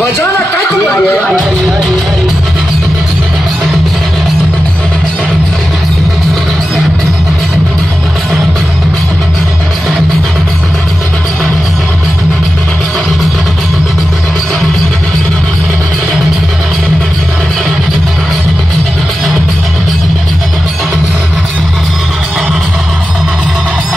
बजाना काय तुम्हारा